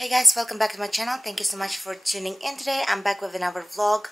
Hey guys, welcome back to my channel. Thank you so much for tuning in today. I'm back with another vlog.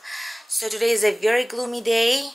So today is a very gloomy day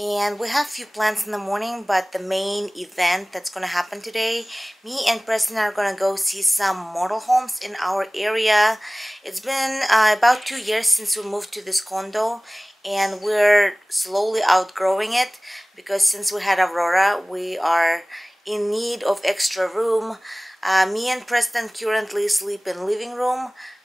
and we have few plans in the morning but the main event that's going to happen today me and Preston are going to go see some model homes in our area. It's been uh, about two years since we moved to this condo and we're slowly outgrowing it because since we had Aurora we are in need of extra room uh, me and Preston currently sleep in living room.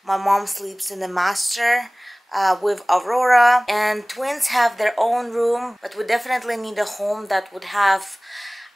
My mom sleeps in the master uh, with Aurora. And twins have their own room, but we definitely need a home that would have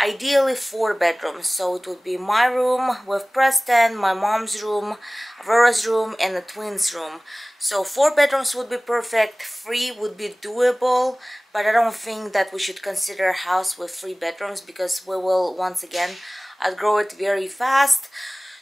ideally four bedrooms. So it would be my room with Preston, my mom's room, Aurora's room, and the twins' room. So four bedrooms would be perfect. Three would be doable, but I don't think that we should consider a house with three bedrooms because we will once again I'd grow it very fast.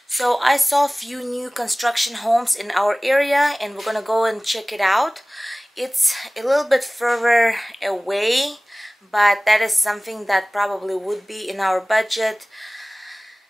So I saw a few new construction homes in our area and we're gonna go and check it out. It's a little bit further away, but that is something that probably would be in our budget.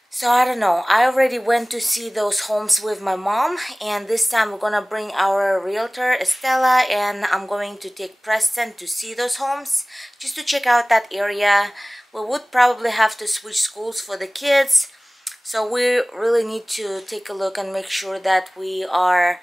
So I don't know. I already went to see those homes with my mom and this time we're gonna bring our realtor Estella and I'm going to take Preston to see those homes just to check out that area we would probably have to switch schools for the kids. So we really need to take a look and make sure that we are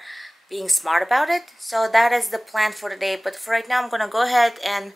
being smart about it. So that is the plan for today. But for right now I'm gonna go ahead and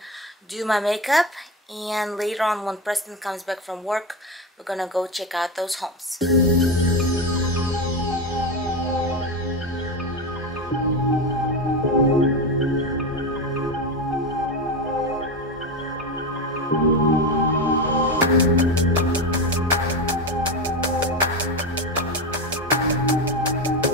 do my makeup. And later on when Preston comes back from work we're gonna go check out those homes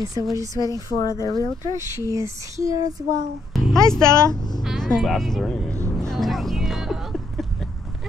Okay, so we're just waiting for the realtor. She is here as well. Hi, Stella. Glasses or anything. How are you?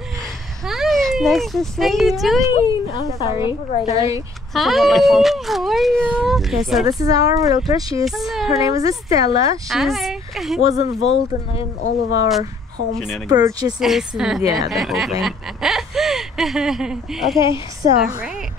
Hi. Nice to see you. How you. you doing? Oh, Yes, sorry. I'm right Sorry. on my phone. Hi. How are you? Okay, so this is our realtor. She's her Hello. name is Estella. She's Hi. was involved in, in all of our homes purchases and yeah, the whole thing. Okay, so All right.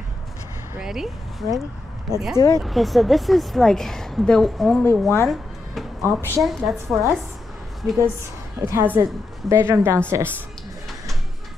Ready? ready? Let's Yeah. do it. Okay, so this is like the only one option that's for us because it has a bedroom downstairs.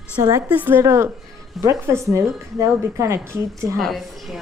So like this little breakfast nook, that would be kind of cute to have. cute.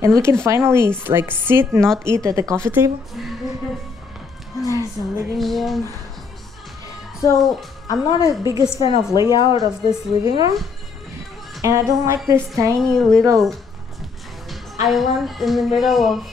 And we can finally like sit, not eat at the coffee table. There's a living room. So I'm not a biggest fan of layout of this living room. And I don't like this tiny little island in the middle of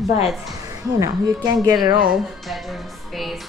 but you know, you can't get it all. Bedroom space.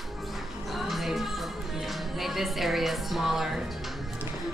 They, you know, made this area smaller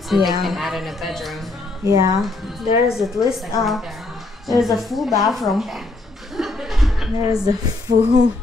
so Yeah. they can add in a bedroom. Yeah. There's at least Like uh right there. There's a full bathroom. There's a full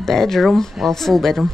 bedroom. Well, full bedroom.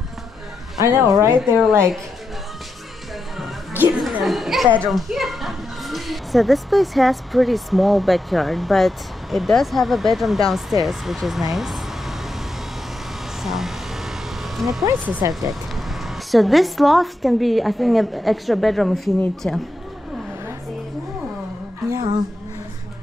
I know, right? They're like giving them a bedroom. So this place has pretty small backyard, but it does have a bedroom downstairs, which is nice. So, and the prices are good. So this loft can be, I think, an extra bedroom if you need to. Yeah.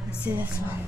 Let's see this one.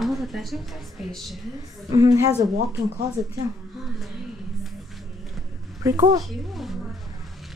Oh, the bedrooms are spacious. hmm It has a walk-in closet too. Oh, nice. Pretty cool. Cute.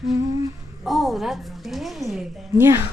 hmm Oh, that's big. Yeah.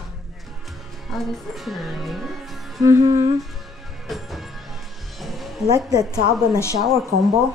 Oh, this is nice. hmm I like the tub and the shower combo.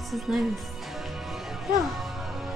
This is nice. Yeah.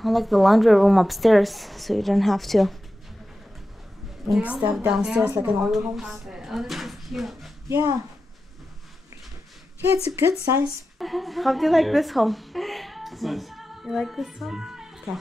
I like the laundry room upstairs, so you don't have to bring They stuff have that- they all downstairs like a in older walk-in homes. Oh, this is cute. Yeah. Yeah, it's a good size. How do you like Yeah. this home? Nice. You like this one? Mm-hmm. Okay.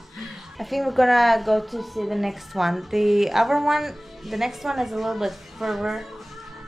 I think we're gonna go to see the next one. The other one, the next one is a little bit further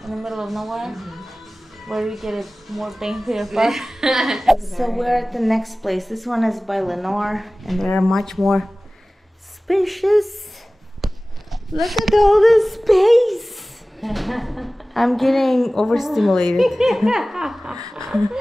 in the middle of nowhere. Mm-hmm. where we get a more bang for your buck. so we're at the next place. This one is by Lennar, and they are much more spacious. Look at all this space. I'm getting overstimulated.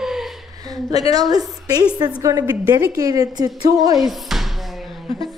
Look at all the space that's going to be dedicated to toys. Very nice.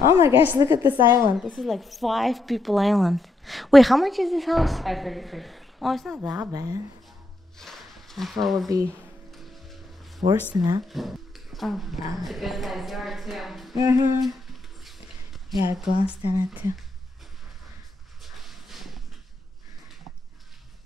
Oh my gosh, look at this island. This is like five people island. Wait, how much is this house? Five thirty-three. Oh, it's not that bad. I thought it would be worse than that. Oh, wow. It's a good sized yard too. Mm-hmm. Yeah, I glanced at it too.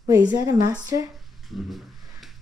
Wait, is that a master?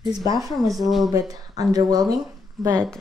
This bathroom is a little bit underwhelming, but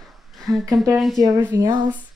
comparing to everything else,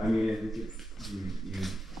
I mean, I think it, you, you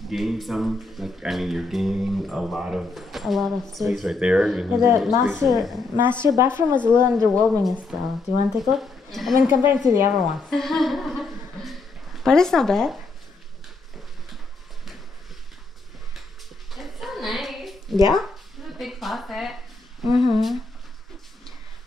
gain some, like, I mean, you're gaining a lot of a lot of space space. right there. Yeah, the master right there. master bathroom was a little underwhelming and stuff. Do you want to take a look? I mean, comparing to the other ones. but it's not bad. It's so nice. Yeah. It's a big closet. Mm-hmm.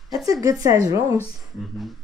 That's a good size rooms. Mhm.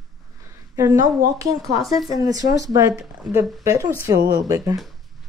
There are no walk-in closets in these rooms, but the bedrooms feel a little bigger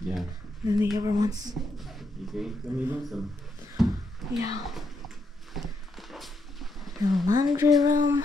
Yeah. than the other ones. Some, you lose some. Yeah. The laundry room.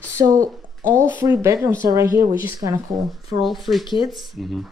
So all three bedrooms are right here, which is kind of cool for all three kids. Mm-hmm.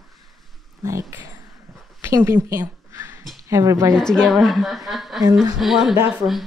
Like, pim pim pim, everybody together in one bathroom.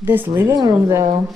This living room, though,